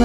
ใน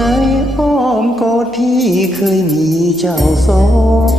อ้อมกอดพี่เคยมีเจ้าสอง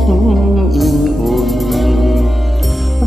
อิงอุ่น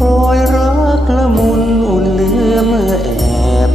รอยรักละมุนอุ่นเหลือเมื่อแอบ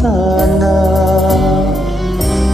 ทานดา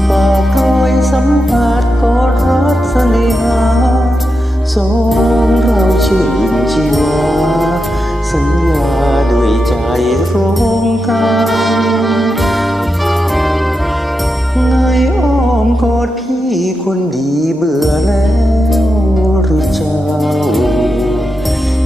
ฝากรอยสัมผัสกอดรักเสน่หา สองเราชื่นชีวา สัญญาด้วยใจร้องกันในอ้อมกอดพี่คนดีเบื่อแล้วหรือเจ้า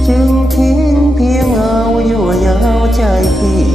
จึงทิ้งเพียงเอาอยู่ยาวใจพี่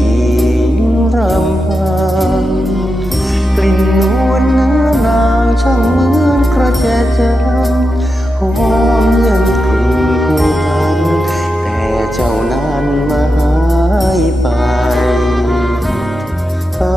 รำพันกลิ่นนวลเนื้อนางช่างเหมือนกระแจจันหอม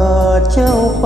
ถ้าเจ้าไป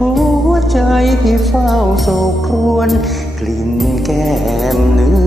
หัวใจที่เฝ้าโศกครวญกลิ่นแก้มเนื้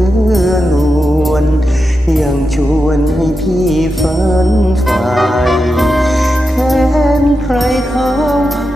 อนวลยังชวนให้พี่ฝันใฝ่แค้นใครเขา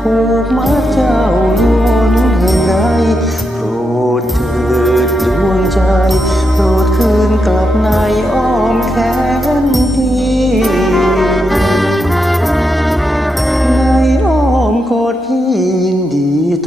ผูกมัดเจ้าอยู่นแห่งใดโปรดเถิดดวงใจ โปรดคืนกลับในอ้อมแขน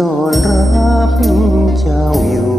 ต้อนรับเจ้าอยู่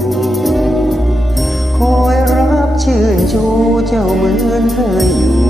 คอยรับชื่นชูเจ้าเหมือนเคยอยู่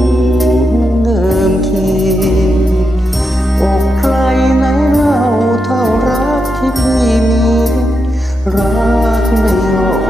เดิมทีอกใครไหนเล่าเท่ารักที่พี่มี รักในอ้อก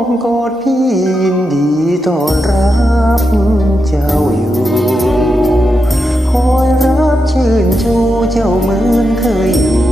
อมกอดพี่ยินดีต้อนรับเจ้าอยู่ คอยรับชื่นชูเจ้าเหมือนเคยอยู่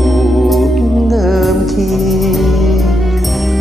เดิมที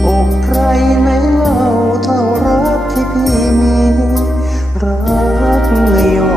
อกใครไม่เล่าเท่ารักที่พี่มี รักไม่ยอม